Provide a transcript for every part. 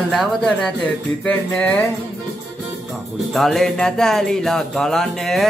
මල් නැවත නැත පිපෙන්නේ කකුල් තලේ නැදැලිලා ගලන්නේ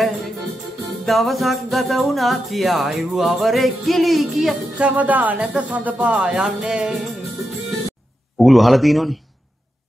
දවසක් ගත වුණා කියා හිරු අවරේ කිලී ගිය සමදා නැත සඳපා යන්නේ ඔගොල්ලෝ අහලා තියෙනවනේ.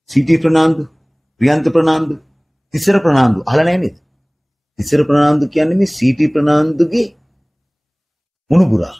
සීටි ප්‍රනාන්දු, ප්‍රියන්ත ප්‍රනාන්දු, තිසර ප්‍රනාන්දු අහලා නැහැ නේද? තිසර ප්‍රනාන්දු කියන්නේ මේ සීටි ප්‍රනාන්දුගේ මුණුබුරා.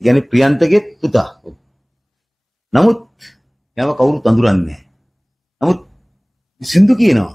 කියන්නේ ප්‍රියන්තගේ පුතා. නමුත් යව කවුරුත් අඳුරන්නේ නැහැ. නමුත් සින්දු කියනවා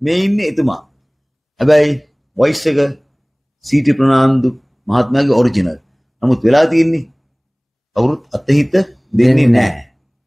මේ ඉන්නේ එතුමා. හැබැයි වොයිස් එක සීටි ප්‍රනාන්දු මහත්මයාගේ ඔරිජිනල්. නමුත් වෙලා තියෙන්නේ කවුරුත් අතහිත දෙන්නේ නැහැ.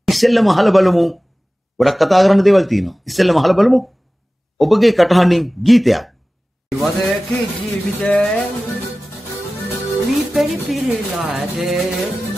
ඉස්සෙල්ලම අහලා බලමු. ගොඩක් කතා කරන්න දේවල් තියෙනවා. ඉස්සෙල්ලම අහලා බලමු. ඔබගේ කටහඬින් ගීතයක්. වදකි ජීවිතේ මී පෙරි පිරිලා ඇතේ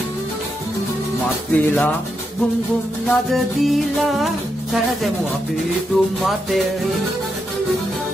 මත්විලා බුම්බුම් නද දීලා සැනසෙමු අපි තුම් මතේ.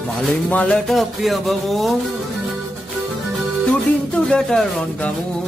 මලින් මලට පියඹමු තුඩින් තුඩට රොන් ගමු.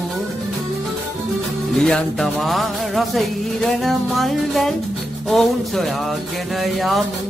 ලියන් තමා රස ඊරණ මල්වැල් ඔවුන් සොයාගෙන යමු.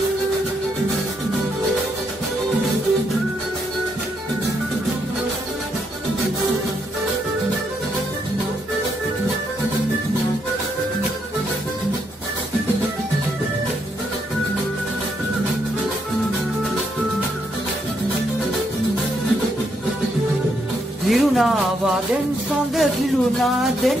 නිරුණාවාදෙන් සඳ කිලුනාදෙන්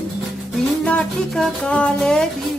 ඉන්න ටික කාලෙදී.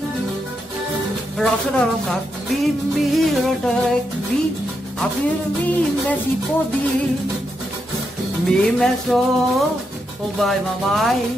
රසට රසක් බිම්බීරට එක්වී අපිර්මී මැසි පොදී. මේ මැසෝ ඔබයි මමයි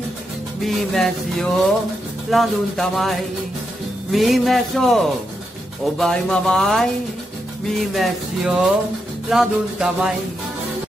මේ මැසියෝ ලඳුන් තමයි. මේ මැසෝ ඔබයි මමයි මේ මැසියෝ ලඳුන් තමයි.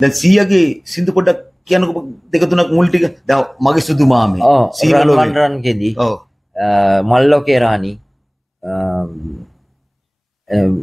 දැන් 100ගේ සින්දු පොඩ්ඩක් කියන්නකෝ දෙක තුනක් මුල් ටික. දැන් මගේ සුදු මාමේ. ඕ සීනලෝගේ. රන් රන් කෙදී ඔව්. මල්ලෝකේ රාණි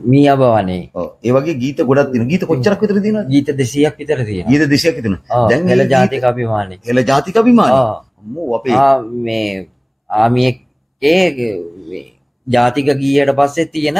මී අබවනේ ඔව්. ඒ වගේ ගීත ගොඩක් තියෙනවා. ගීත කොච්චරක් විතර තියෙනවද? ගීත දෙසියක් විතර තියෙන ගීත 200ක් තියෙනවා. දැන් මේ ජාතික අභිමානය ගීත- හෙළ ජාතික අභිමානය. ආ. අම්මෝ අපේ මේ ආමියකේ ජාතික ගීයට පස්සේ තියෙන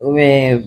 මේ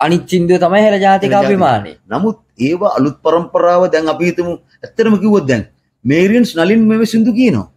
අනිත් සින්දුව තමයි හෙළ ජාතික. අභිමානය නමුත් ඒව අලුත් පරම්පරාව දැන් අපි හිතමු. ඇත්තටම කිව්වොත් දැන් මේරියන්ස් නලින් මේ සින්දු කියනවා.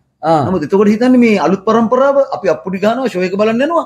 නමුත් එතකොට හිතන්නේ මේ අලුත් පරම්පරාව අපි අප්පුඩි ගන්නවා ෂෝ එක බලන්න යනවා.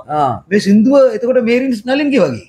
මේ සින්දුව එතකොට මේරින්ස් නලින්ගේ වගේ.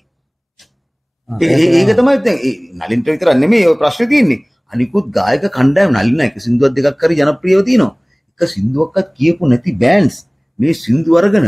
ඒක තමයි දැන් නලින්ට විතරක් නෙමෙයි ඔය ප්‍රශ්නේ තියෙන්නේ. අනිකුත් ගායක කණ්ඩායම් නලින එක සින්දුවක් දෙකක් හරි ජනප්‍රියව තියෙනවා. එක සින්දුවක්වත් කියපු නැති බෑන්ඩ්ස් මේ සින්දු අරගෙන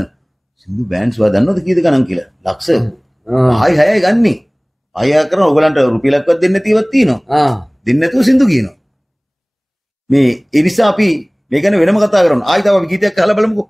සින්දු බෑන්ඩ්ස් වා දන්නවද කීයද ගණන් කියලා? ලක්ෂ. 6 6යි ගන්නේ. අය කරන ඕගලන්ට රුපියලක්වත් දෙන්න නැතිවත් තියෙනවා. ආ. දෙන්නේ නැතුව සින්දු කියනවා. මේ ඒ නිසා අපි මේ ගැන වෙනම කතා කරනවා. ආයි තව අපි ගීතයක් අහලා බලමුකෝ.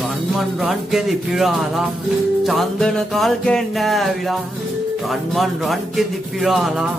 රන්මන් රන් කෙදි පිරාලා චන්දන කල් කෙන්නෑවිලා රන්මන් රන් කෙදි පිරාලා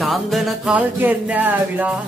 චන්දන කල් කෙන්නෑවිලා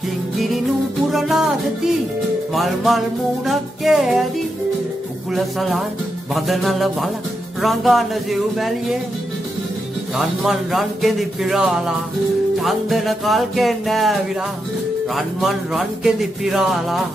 කිංගිරි නූපුරනාදති මල් මල් මූණක් ඇදි උකුල සලාන් බඳනල වල රංගාන සිව් මැලියේ රන්මන් රන් කෙදි පිරාලා චන්දන කල් කෙන්නෑවිලා රන්මන් රන් කෙදි පිරාලා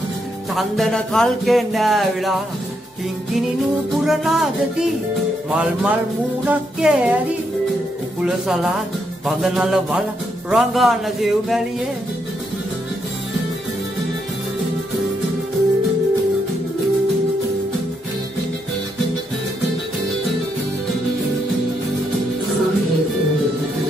චන්දන කල් කෙන්නෑවිලා කිංකිනි නූපුරනාදති මල් මල් මූණක් ඇරි උකුල සලා බඳනල වල රංගාන සිව් මැලියේ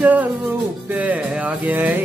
නයනානන්ද රූපයගේ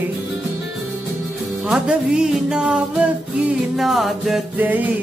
අද වීනාව ගීනාද දෙයි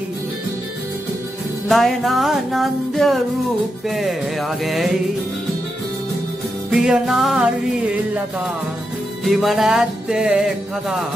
නයනානන්ද රූපයගේ පියනාරීල්ලතා හිමනැත්තේ කතා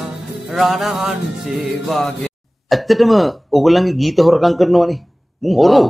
රණහන්සේ වගේ ඇත්තටම ඔයගොල්ලන්ගේ ගීත හොරකම් කරනවනේ. මුන් හොරු.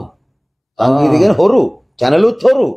ආ. සංගීත ගැන හොරු. චැනලුත් හොරු.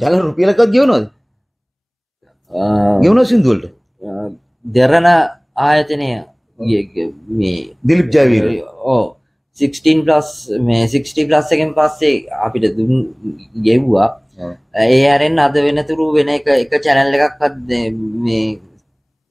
චැනල් රුපියලක්වත් ගෙවනවද? ආ, ගෙවන සින්දු වලට. දෙරණ ආයතනය මේ දිලිප් ජයවීර. ඕ 16 ප්ලස් මේ 60 ප්ලස් එකෙන් පස්සේ අපිට දුන් ගෙව්වා. ඒ අරෙන් අද වෙනතුරු වෙන එක එක චැනල් එකක්වත් මේ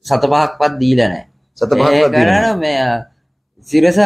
සත පහක්වත් දීලා නැහැ. සත පහක්වත් දීලා මේ සිරස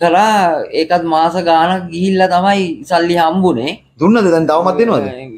කරා ඒකත් මාස ගානක් ගිහිල්ලා තමයි සල්ලි හම්බුනේ. දුන්නද? දැන් තවමත් දෙනවද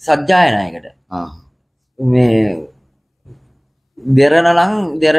සජ්ජායනයකට. මේ දෙරන ලං දෙර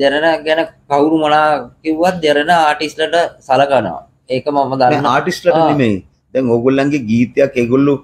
දෙරන ගැන කවුරු මොනා කිව්වත් දෙරන ආටිස්ලට සලකනවා. ඒක මම දන්න ආටිස්ලට. නෙමෙයි. දැන් ඕගොල්ලන්ගේ ගීතයක් ඒගොල්ලෝ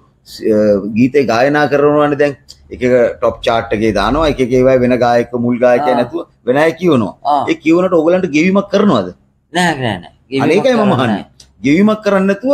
ගීතේ ගායනා කරනවානේ දැන්. එක එක টොප් chart එකේ දානවා එක එක ඒවා වෙන ගායක මුල් ගායකයා. නැතුව වෙන අය කියවනවා. ඒ කියවනට ඕගොල්ලන්ට ගෙවීමක් කරනවද? නෑ නෑ නෑ අනේකයි මම අහන්නේ. ගෙවීමක් කරන්නේ නැතුව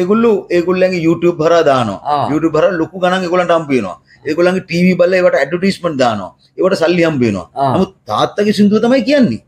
ඒගොල්ලෝ ඒගොල්ලන්ගේ YouTube හරහා දානවා. ආ. YouTube හරහා ලොකු ගණන් ඒගොල්ලන්ට හම්බ වෙනවා. ඒගොල්ලන්ගේ TV බලලා ඒවට ඇඩ්වර්ටයිස්මන්ට් දානවා. ඒවට සල්ලි හම්බ වෙනවා. ආ. නමුත් තාත්තගේ සින්දුව තමයි කියන්නේ.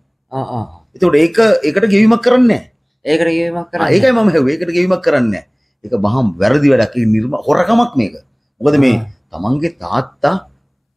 එතකොට ඒක ඒකට ගෙවීමක් කරන්නේ නැහැ. ඒකට ගේමක් ආ, කර ඒකයි මම හැව්වේ. ඒකට ගෙවීමක් කරන්නේ නැහැ. ඒක බහම් වැරදි වැඩක්. ඒක නිර්ම හොරකමක් මේක. මොකද මේ තමන්ගේ තාත්තා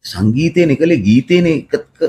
සංගීතයෙන් එකලේ ගීතේනේ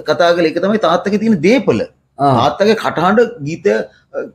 කතා කළේ ඒක තමයි තාත්තගේ තියෙන දේපල. තාත්තගේ කටහඬ ගීත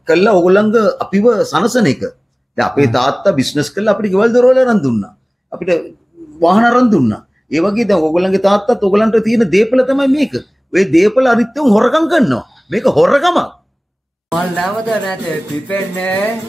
කළා. ඕගොල්ලන්ග අපිව සනසන එක අපේ තාත්තා බිස්නස් කළා අපිට ගෙවල් දොරවල් අරන් දුන්නා. අපිට වාහන අරන් දුන්නා. ඒ වගේ දැන් ඕගොල්ලන්ගේ තාත්තත් ඕගොල්ලන්ට තියෙන දේපල තමයි මේක. ඔය දේපල අනිත් උන් හොරකම් කරනවා. මේක හොරකමක්. මල් නැවත නැත පිපෙන්නේ?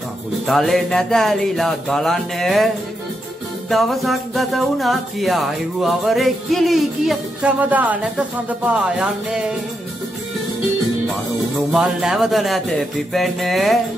කකුල් තලේ නැදැලිලා ගලන්නේ? දවසක් ගත වුණා කියා ඉරු අවරේ කිලී කිය සමදා නැත සඳ පායන්නේ මරුණු මල් නැවත නැත පිපෙන්නේ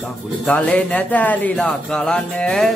කකුල් තලේ නැදැලිලා ගලන්නේ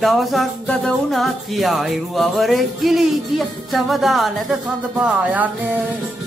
දවසක් ගත වුණා කියා ඉරු අවරේ කිලී කිය සමදා නැත සඳ පායන්නේ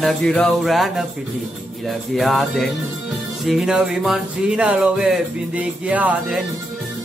රෑන ගිරව් රෑන පිටි ඉල ගියාදෙන් සිහින විමන් සිහින ලොවේ බිඳී ගියාදෙන්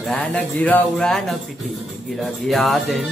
රෑන ගිරව් රෑන පිටි ඉල ගියාදෙන්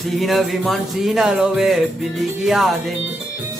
සිහින විමන් සිහින ලොවේ බිඳී ගියාදෙන්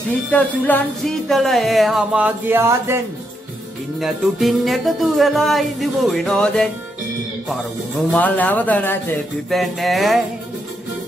සීත සුලන් සීතලයේ හමා ගියාදෙන් ඉන්න තුටින් එකතු වෙලා ඉදිබු විනෝදෙන්. පරවුණු මල් නැවත නැතේ පිපෙන්නේ.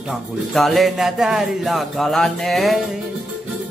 නඟුල් තලේ නැදැරිලා ගලන්නේ.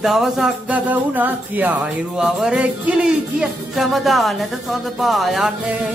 දවසක් ගත වුණා කියා හිරු අවරේ කිලී කිය සමදා නැත සඳ පායන්නේ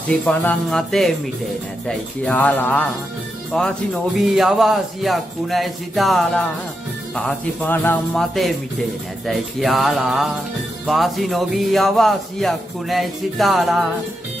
ආසි පණන් අතේ මිටේ නැතැයි කියාලා වාසි නොවී අවාසියක් වුණැයි සිතාලා ආසි පණන් මතේ මිටේ නැතැයි කියාලා වාසි නොවී අවාසියක් වුණැයි සිතාලා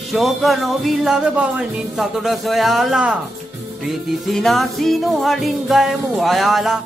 ශෝක නොවී ලද බවනින් සතුට සොයාලා ප්‍රීති සිනාසීනු හඩින් ගයමු අයාලා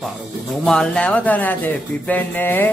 පරුණු මල් නැවත නැතේ පිපෙන්නේ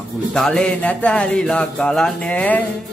අකුල් තලේ නැත හැලිලා ගලන්නේ.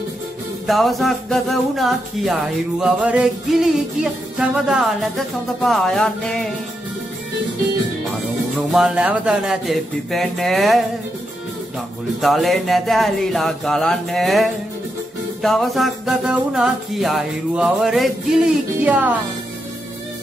දවසක් ගත වුණා කියා හිරු අවරේ ගිලී කිය සමදා නැත සඳ පායන්නේ. මරුණු මල් නැවත නැතේ පිපෙන්නේ. දඟුල් තලේ නැත හැලිලා ගලන්නේ. දවසක් ගත වුණා කියා හිරු අවරේ ගිලී කියා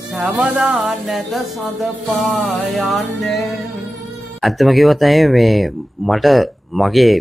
සමදා නැත සඳ පායන්නේ. ඇත්තම කිව්වොත් ඇයි මේ මට මගේ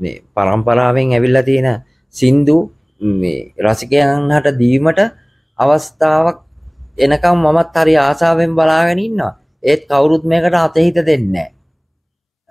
මේ පරම්පරාවෙන් ඇවිල්ලා තියෙන සින්දු මේ රසිකයන්හට දීමට අවස්ථාවක් එනකම් මමත් හරි ආසාවෙන් බලාගෙන ඉන්නවා ඒත් කවුරුත් මේකට අතහිත දෙන්නේ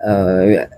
නැහැ.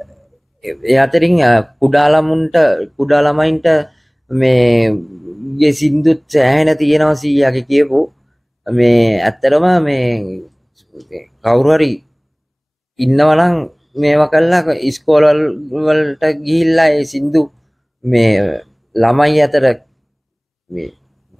ඒ අතරින් අ, කුඩා ළමුන්ට කුඩා ළමයින්ට මේ ගේ සින්දුත් සෑහෙන තියෙනවා සීයාගේ කියපු මේ ඇත්තරම මේ කවුරු හරි ඉන්නවනම් මේවා කල්ලා ඉස්කෝලල් වලට ගිහිල්ලා ඒ සින්දු මේ ළමයි අතර මේ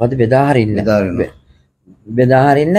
මොකද බෙදාහරින්න බෙදාහරින්න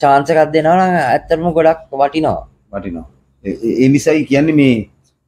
චාන්සකත් දෙනවන ඇත්තරම ගොඩක් වටිනවා. වටිනවා. ඒ නිසයි කියන්නේ මේ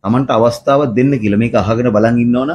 තමන්ට අවස්ථාව දෙන්න කියලා. මේක අහගෙන බලන් ඉන්නවන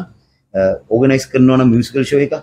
ඕගනයිස් කරනවන මියසිකල් ෂෝ එක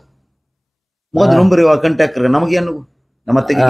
මොකද නම්බර් ඒවා කන්ටැක්ට් කරලා නම කියන්නකෝ. නමත් එක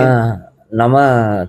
නම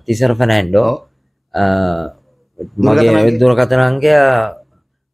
තිසර ෆර්නැන්ඩෝ මගේ දුරකථන අංකය.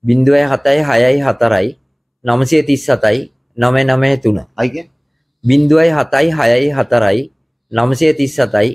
0.7 6යි 4යි නමසේ තිස් සතයි නමය නමය තුන අයික බින්දුවයි හතයි හයයි හතරයි නමසේ තිස් සතයි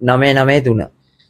නමය නමය තුන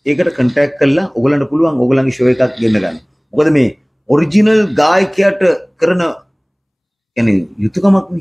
ඒකට කටක් කල්ලා ඔගලන්ට පුළුවන් ඔගලන්ගේ ශෝය එකක් ගන්න ගන්න. මොකද මේ ඔරිජිනල් ගායකයට කරන එන යුතුකමක්න.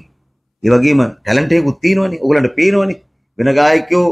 ඒවගේම ටැලන්ටේ ගුත්තිීනවනි ඔගලන්ට පේනවනි. වෙන ගායකයෝ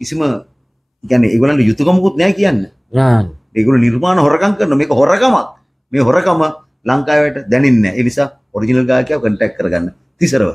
කිසිම ගැන ඒගලන්ට යුතුකමකුත් නෑ කියන්න. ඒගුල නිර්මාණ හොරකම් කරන මේක හොරකමක්. මේ හොරකමක් ලංකාවට දැනන්න එනිසා ඔරිජිනල් ගායකව කටක් කරගන්න. තිසරව.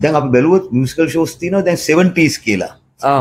දැන් අපි බැලුවත් මියසිකල් ෂෝස් තියනවා දැන් 70s කියලා.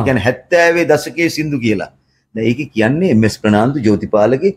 ගැන හැත්තෑවේ දශකයේ සින්දු කියලා. ඒක කියන්නේ එම්ස් ප්‍රනාන්දු ජෝතිපාලගේ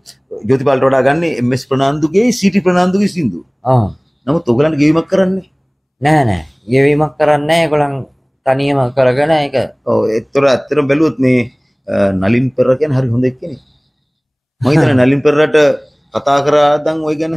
ජෝතිපාලට වඩා ගන්න එම්ස් ප්‍රනාන්දුගේ සිටි ප්‍රනාන්දුගේ සින්දු. නමුත් ඔගලන්ට ගෙවීමක් කරන්නේ? නෑ නෑ. ගෙවීමක් කරන්න ගොළන් තනියම කරගෙන එක ඔව් එතොර ඇත්තටම බැලුවොත් මේ නලින් පෙර කියන්නේ හරි හොඳ එක්කෙනෙක්. මම හිතන්නේ නලින් පෙරට කතා කරා දන් ඔය ගැන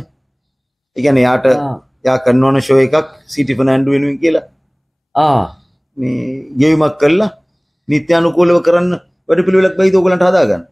කියන්නේ යාට යා කරනවන ෂෝ එකක් සිටි ෆර්නෑන්ඩු වෙනුවෙන් කියලා. මේ ගෙවීමක් කළා නිත්‍යානුකූලව කරන්න වැඩ පිළිවෙලක් බයිද ඔයගලන්ට හදාගන්න?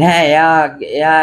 නෑ එයා එයා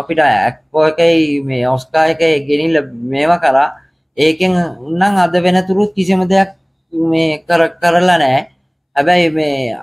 අපිට ඇක්පෝ එකයි මේ ඔස්කා එකයි ගෙනිල්ල මේව කරා. ඒකෙන් උන්නම් අද වෙනතුරුත් කිසිම දෙයක් මේ කර කරලා නෑ. හැබැයි මේ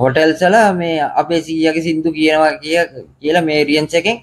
හොටෙල්සල මේ අපේ සීයගේ සිින්දු කියනවා කිය කියලා මේ රියන්ස එකෙන්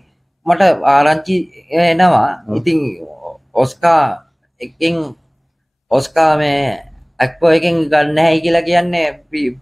මට ආරංචි එනවා. ඉතින් ඔස්කා එකෙන් ඔස්කා මේ ඇක්පෝ එකෙන් ගන්න හැයි කියලා කියන්නේ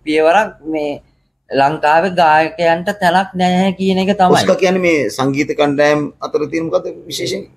පියවරක් මේ ලංකාවේ ගායකයන්ට තැනක් නැහැ කියන එක තමයි. කියන්නේ මේ සංගීත කණ්ඩායම් අතර තියෙන මොකද විශේෂයෙන්?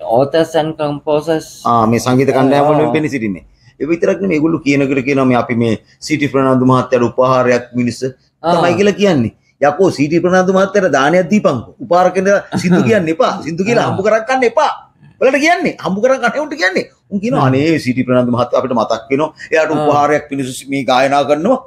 ඕතසන් කම්පෝසස් මේ සංගීත කණ්ඩායම් වලින්. පෙනී සිටින්නේ ඒ විතරක් නෙමෙයි ඒගොල්ලෝ කියනකට කියනවා මේ අපි මේ සිටි ප්‍රනාන්දු මහත්තයාට උපහාරයක් මිනිස්ස තමයි කියලා කියන්නේ යකෝ සිටි ප්‍රනාන්දු මහත්තයාට දානයක් දීපන්කෝ උපහාරකෙන්ද සින්දු කියන්න එපා. සින්දු කියලා හම්බ කරක් ගන්න එපා. වලට කියන්නේ. හම්බ ගන්න උන්ට කියන්නේ. උන් කියනවා අනේ සිටි ප්‍රනාන්දු මහත්තයා අපිට මතක් වෙනවා. එයාට. උපහාරයක් මිනිස්සු මේ ගායනා කරනවා.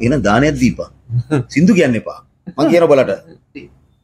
එන දානයක් දීපා සින්දු කියන්න එපා. මං කියන බලට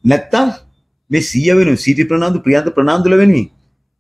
නැත්තම් මේ සීය වෙන සිටි ප්‍රනාන්දු ප්‍රියන්ත ප්‍රනාන්දුල වෙනුවෙන්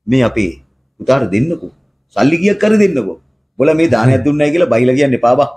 මේ අපේ පුතාට දෙන්නකෝ. සල්ලි කියක් කර දෙන්නකෝ. බොල මේ දානයක් දුන්නයි කියලා බයිලා කියන්න එපා බා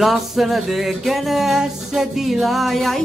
ලස්සන දේ ගැන ඇස්සැදිලා යයි.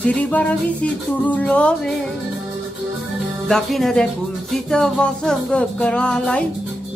සිරිබර විසිතුරු ලෝවේ. දකින දැකුම් සිත වසඟ කරාලයි.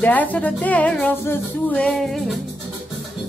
දෑසට දේ රස සුවේ.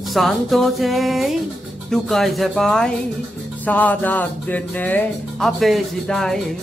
සන්තෝසෙයි දුකයි සැපයි. සාදක් දෙන්නේ අපේ සිතයි.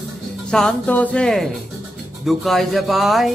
සන්තෝසේ දුකයි සැපයි.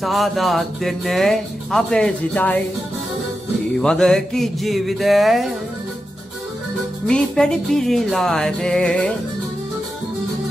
සාදක් දෙන්නේ අපේ සිතයි. ජීවදකි ජීවිතය. මී පැණි පිරිලා ඇතේ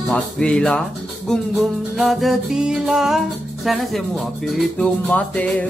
මස්වීලා ගුම්ගුම් නදතිීලා සැනසෙමු අපිතුම් මතේ.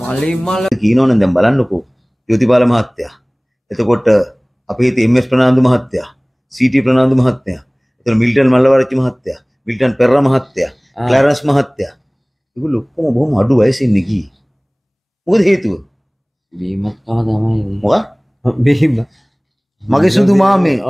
මලින් මල කියනවන දැම් බලන්නකෝ. යුතිපාල මහත්තයා. එතකොට අපේ එම්ස් ප්‍රනාාන්දු මහත්තයා සීට ප්‍රනාාන්දු මහත්තයා එත මිල්ටන් මල්ලවරච්චි මහත්තයා මිල්ටන් පෙර මහත්තයා කලරස් මහත්තයා. ලොක්කම බොහොම අඩු වයසින්නකී මොකද හේතුව? බීමත්කම තමයි. මොක බීම මගේ සුදු මාමේ.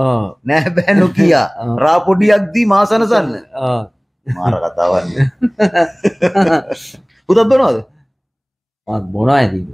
නෑ බෑ නොකියා. රාපොඩියක් දී මාසනසන්න මාර කතාවන්න පුතත් බනවාද? බොන ඇති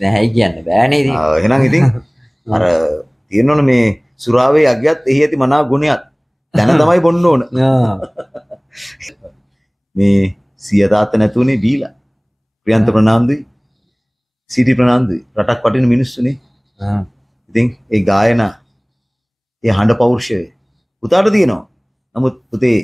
නැහැයි කියන්න බෑනේද එහෙනම් ඉතින් අර තියෙන්නවන මේ සුරාවේ අගයත් එහි ඇති මනා ගුණයක් දැන තමයි බොන්න ඕන. මේ සියතාත්ත නැතුවනේ බීලා. ප්‍රියන්ත ප්‍රනාන්දුයි සිටි ප්‍රනාන්දුයි රටක් පටින මිනිස්සුනේ ඉතින් ඒ ගායන ඒ හඬ පෞරුෂය පුතාට තියෙනවා නමුත් පුතේ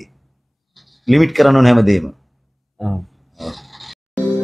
ලිමිට් කරන්න හැමදේම.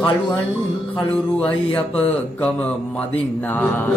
කළුවන් කළුරුවයි අප ගම මදින්නා.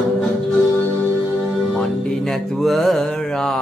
මණ්ඩි නැතුවරා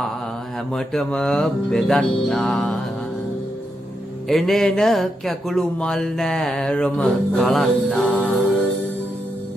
හැමටම බෙදන්නා. එන එන කැකුළු මල් නෑරම කලන්නා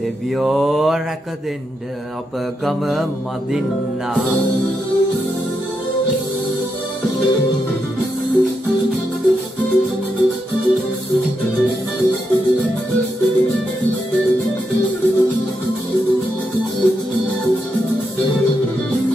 දෙවියෝ රැකදෙන්ඩ අප ගම මදින්නා.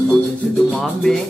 මගේ සුදු මාමේ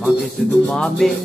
මගේ සුදු මාමේ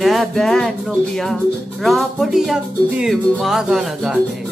නෑ බෑ නොකියා රාපොඩියක් දී මාසන දනේ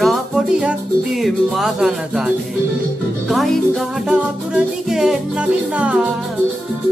රාපොඩියක් දී මාසන දනේ කයින් ගහට අතුර දිගේ නගින්නා.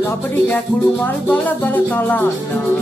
රපඩි ගැකුළු මල් බල බල තලාන්නා.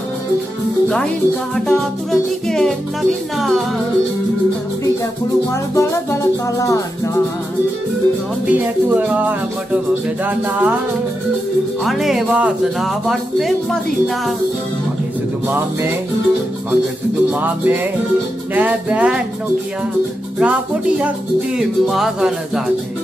ගයින් ගහට අතුර දිගේ නගින්නා. රපඩි ගැකුළු මල් බල බල තලාන්නා. නොම්බි ඇතුව රායමටම බෙදන්නා. අනේ වාසනාවන් මෙන් මදින්නා මගේ සුදු මාමේ මගේ සුදු මාමේ නෑ බෑන් නොකියා රාපොඩියක් දී මාසන දානේ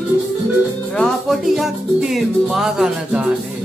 රාපොඩියක් දී මාසන දානේ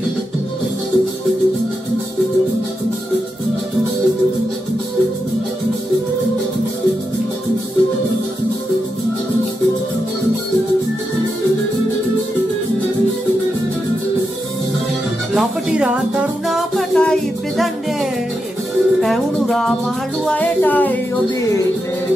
බෙදන්නේ පැවුණු රා මහලු අයටයි ඔබේන්නේ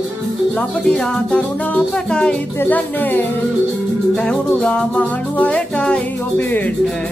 ලපටි රා තරුණා පටයි බෙදන්නේ පැවුණු රා මහලු අයටයි ඔබේන්නේ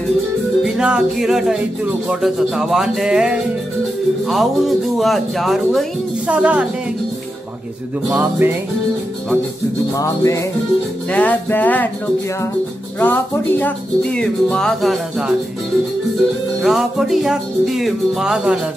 විනා කිරට ඉතුරු කොටස තවන්නේ අවුරුදු ආචාරුවයින් සදාන්නේ මගේ සුදු මාමේ මගේ සුදු මාමේ නෑ බෑ නොකියා රාපොඩියක් දී මාගන දානේ රාපොඩියක් දී මාගන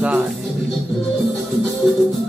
දානේ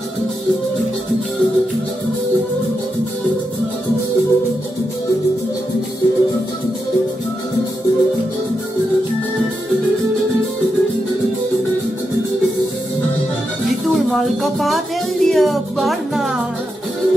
විදුල් මල් කපා දෙල්ලිය බන්නා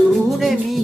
රුහුණේ මී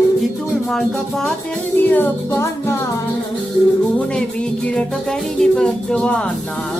කිරට පැණි නිපදවන්නා විදුල් මල් කපා දෙල්ලිය බන්නා රුහුණේ මී කිරට පැණි නිපදවන්නා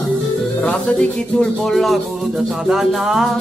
රසදි කිතුල් පොල්ලා කුරුද සදන්නා.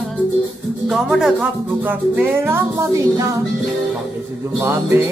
ගමඩ කප්පුකක් මේරම් මදින්නා මගේ සුදු මාමේ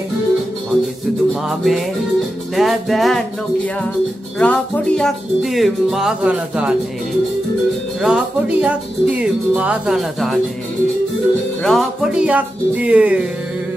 මගේ සුදු මාමේ නෑ බෑ නොකියා. රාපොඩියක් දී මාසන දානේ රාපොඩියක් දී මාසන දානේ රාපොඩියක් දී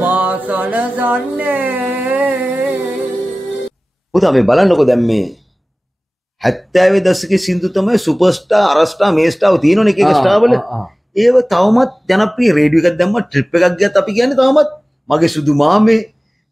මාසන දන්නේ පුතා මේ බලන්නකො දැන් මේ 70 දශකයේ සින්දු තමයි සුපර්ස්ටාර් අරස්ටාර් මේස්ටාර් තියෙනවනේ එක එක ස්ටාර් වල. ඒව තවමත් ජනප්‍රිය රේඩියෝ එකක් දැම්ම ට්‍රිප් එකක් ගියත් අපි කියන්නේ තවමත් මගේ සුදු මාමේ.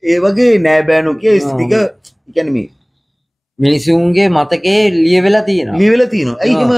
ඒ වගේ නෑ බෑනු කිය ස්තික කියන්නේ මේ මිනිසුන්ගේ මතකේ ලියවෙලා තියෙනවා. ලියවෙලා තියෙනවා. ඇයිම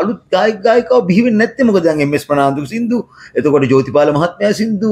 අලුත් ගායක ගායිකාව බිහිවෙන්නේ නැත්තේ මොකද දැන් එම්.එස්. ප්‍රනාන්දු සින්දු එතකොට ජෝතිපාල මහත්මයා සින්දු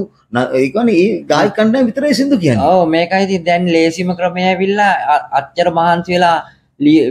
ඒ කියන්නේ ඒ ගායකයන්ට විතරයි සින්දු කියන්නේ ඔව් මේකයි ඉතින් දැන් ලේසිම ක්‍රමය ඇවිල්ලා අච්චර මහන්සි වෙලා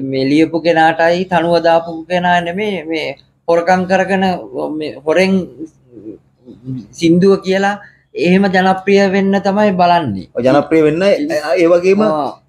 මේ ලියපු කෙනාටයි තනුව දාපු කෙනා නෙමේ මේ හොරකම් කරගෙන හොරෙන් සින්දුව කියලා එහෙම ජනප්‍රිය වෙන්න තමයි බලන්නේ ජනප්‍රිය වෙන්න ඒ- වගේම.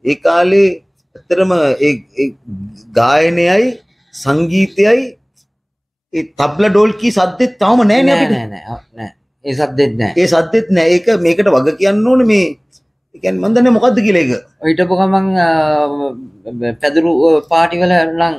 ඒ කාලේ ඇත්තටම ඒ ඒ ගායනයයි සංගීතයයි ඒ තබ්ලා ඩෝල්කී සද්දෙත් තාම නෑ නේ නෑ අපිට. නෑ නෑ නෑ. ඒ සද්දෙත් නෑ. ඒ සද්දෙත් නෑ. ඒක මේකට වග කියන්න ඕනේ මේ ඒ කියන්නේ මන් දන්නේ මොකද්ද කියලා ඒක. හිටපු ගමන් පැදුරු පාටිවල නම්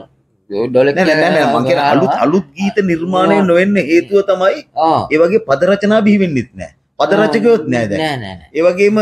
ඩොල නෑ නෑ නෑ. මං කියන අලුත් අලුත් ගීත නිර්මාණය නොවෙන්න හේතුව තමයි ඒ වගේ පද රචනා බිහි වෙන්නෙත් නෑ. පද රචකයොත් නෑ දැන්. නෑ නෑ නෑ. ඒ වගේම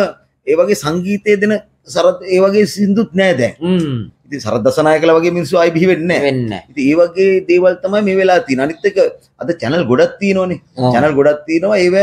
ඒ වගේ සංගීතය දෙන සරත් ඒ වගේ සින්දුත් නෑ දැන් ම් ඉතින් සරත් දසනායකලා වගේ මිනිස්සු ආයි බිහි වෙන්නේ වෙන්න ඉතින් ඒ වගේ දේවල් තමයි මේ වෙලා තියෙන්නේ. අනිත් එක අද channel ගොඩක් තියෙනවනේ. channel ගොඩක් තියෙනවා. ඒව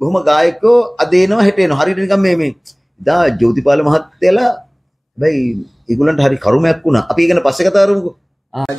බොහොම ගායකයෝ අද එනවා හෙට එනවා. හරියට නිකන් මේ මේ දා ජෝතිපාල මහත්තයලා හැබැයි ඒගොල්ලන්ට හරි කරුමයක් වුණා. අපි ඒක ගැන පස්සේ කතා කරමුකෝ.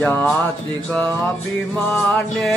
ජාතික අභිමානය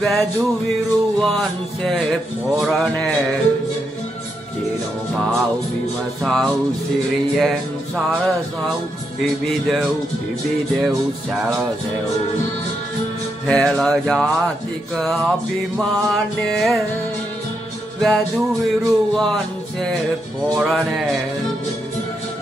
වැදුවිරුවන්සේ පොරණේ Jeroboam, Bimasau, Sirien, Sarasau, Bibideu, Bibideu, Saraseu. Hela jatika abhimane, Vedu viruvanse porane.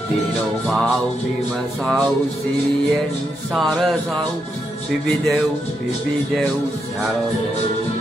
Jeroboam, Bimasau, Sirien, Sarasau, Bibideu, Bibideu, Saraseu.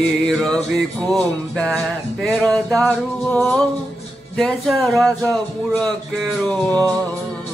비러비꿈다 때려다루어 대설하서 물어 괴로워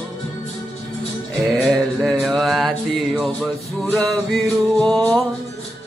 엘레어 아티오버 수러비루어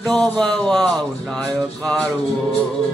넘어와우 나여 가루어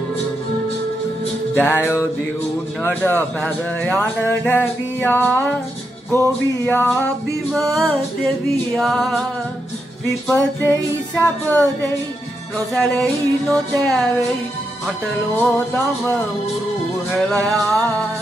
다요디 우너더 바다야는 내비야 고비야 비머 대비야 비퍼데이 사퍼데이 නොසැලෙයි නොතෑවෙයි අටලෝ තම උරු හෙළයා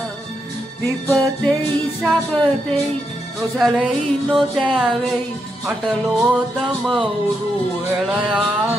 විපතෙයි සැපතෙයි නොසැලෙයි නොතෑවෙයි අටලෝ තම උරු හෙළයා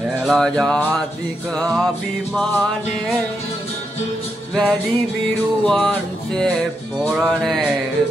හෙලා ජාතික අභිමානේ වැඩිමිරුවන්සේ පොරණේ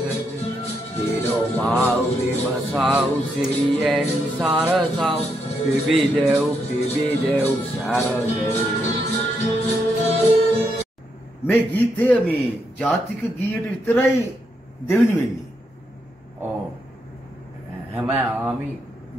දිනෝ මෞලිම සෞසිරියෙන් සරසව් පිබිදෙව් පිබිදෙව් සරදෙව් මේ ගීතය මේ ජාතික ගීයට විතරයි දෙවෙනි වෙන්නේ. ඕ හැම ආමි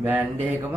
බෑන්ඩ එකම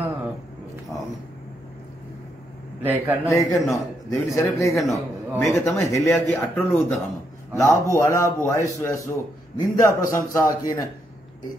ප්ලේ කරන්න ප්ලේ කරනවා. දෙවෙනි සැරේ ප්ලේ කරනවා. මේක තමයි හෙළයාගේ අටලෝ දහම. ලාභෝ අලාභෝ අයසෝ ඇසෝ නිന്ദා ප්‍රශංසා කියන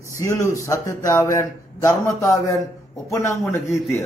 සියලු සත්‍යතාවයන් ධර්මතාවයන් උපනම් වන ගීතය.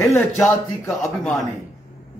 හෙළ ජාතික අභිමානයි.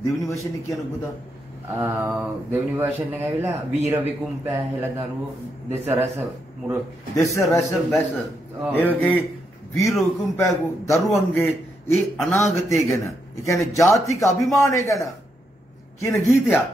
දෙවෙනි වශයෙන් කියන පුතා දෙවනි වර්ෂණ එක ඇවිලා වීර විකුම් පෑහෙල දරුවෝ දෙස රැස මුර දෙස රැස බැස. ඒ වගේ වීර උකුම්පෑගු දරුවන්ගේ ඒ අනාගතය ගැන ඒ කියන්නේ ජාතික අභිමානය ගැන කියන ගීතයක්.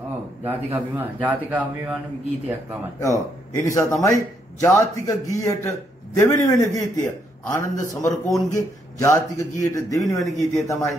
ඔව් ජාතික අභිමාන ජාතික අභිමාන ගීතයක් තමයි ඔව් ඒ නිසා තමයි ජාතික ගීයට දෙවෙනි වෙන ගීතය ආනන්ද සමරකෝන්ගේ ජාතික ගීයට දෙවෙනි වෙන ගීතය තමයි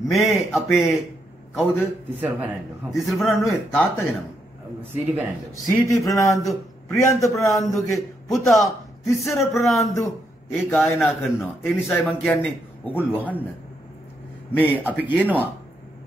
මේ අපේ කවුද? තිස්සර පැනැන්ඩු. තිසර ප්‍රනාන්දුවේ තාත්තගේ නම. සිඩි පැනැන්ඩු. සීටි ප්‍රනාන්දු ප්‍රියන්ත ප්‍රනාන්දුගේ පුතා තිස්සර ප්‍රනාන්දු. ඒ ගායනා කරනවා. ඒ නිසායි මම කියන්නේ ඔගොල්ලෝ අහන්න. මේ අපි කියනවා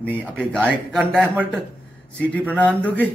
මේ අපේ ගායක කණ්ඩායම වලට සීටි ප්‍රනාන්දුගේ.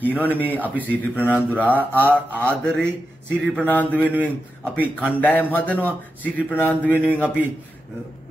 කියනෝනේ මේ අපි සීටි ප්‍රනාන්දු ආදරේ සීටි ප්‍රනාන්දු වෙනුවෙන් අපි කණ්ඩායම් හදනවා සීටි ප්‍රනාන්දු වෙනුවෙන් අපි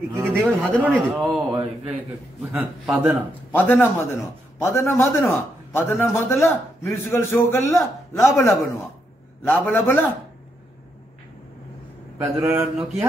එක එක දේවල් හදනව නේද? එක පදනම් පදනම් හදනවා. පදනම් හදනවා. පදනම් හදලා මියුසිකල් ෂෝ කරලා ලාභ ලබනවා. ලාභ ලබලා පැදුරට නොකිය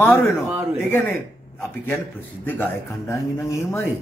මාරු වෙනවා. ඒ කියන්නේ අපි කියන්නේ ප්‍රසිද්ධ ගායක කණ්ඩායම් ඉඳන් එහෙමයි.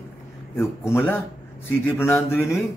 ඒ ඔක්කොමලා සීටි ප්‍රනාන්දු වෙනුවෙන්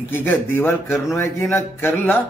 එක එක දේවල් කරනවා කියන කරලා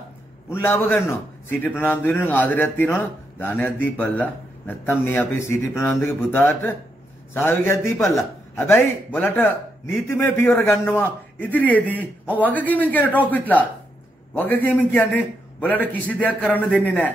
උන් ලාභ ගන්නවා. සීටි ප්‍රනාන්දු වෙනුවෙන් ආදරයක් තියනවනම් දානයක් දීපල්ලා. නැත්තම් මේ අපේ සීටි ප්‍රනාන්දුගේ පුතාට සහයෝගයක් දීපල්ලා. හැබැයි බලට නීතිමය පියවර ගන්නවා ඉදිරියේදී මම වගකීමෙන් කියන ටෝක් විත්ලා. වගකීමෙන් කියන්නේ බලට කිසි දෙයක් කරන්න දෙන්නේ නැහැ.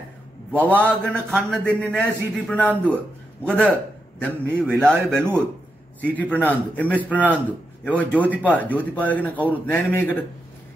වවාගෙන කන්න දෙන්නේ නැහැ සීටි ප්‍රනාන්දුව. මොකද දැන් මේ වෙලාවේ බැලුවොත් C T Fernando, M S. Fernando, ඒ වගේ ජෝතිපාල, ජෝතිපාල ගැන කවුරුත් නැහැනේ මේකට.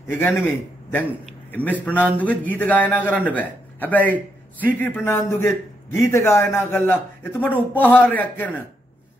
ඒ කියන්නේ මේ දැන් එම්.එස්. ප්‍රනාන්දුගේ ගීත ගායනා කරන්න බෑ. හැබැයි සීටි ප්‍රනාන්දුගේ ගීත ගායනා කළා එතුමට උපහාරයක් කරන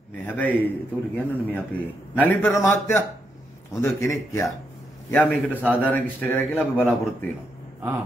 මේ හැබැයි ඒකට කියන්නේ මේ අපේ නලින් පෙර මහත්තයා හොඳ කෙනෙක් යා. යා මේකට සාධාරණ ඉෂ්ට කරා කියලා අපි බලාපොරොත්තු වෙනවා. ආ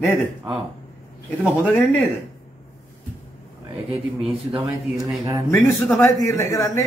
නේද? ආ එතුමා හොඳ කෙනෙක් නේද? ඒක ඉතින් මිනිස්සු තමයි තීරණය කරන්නේ මිනිස්සු තමයි තීරණය කරන්නේ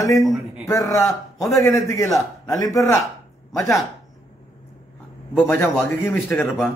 නලින් පෙරා හොඳ කෙනෙක්ද කියලා. නලින් පෙරා මචං ඔබ මචං වගකීම ඉෂ්ට කරපන්.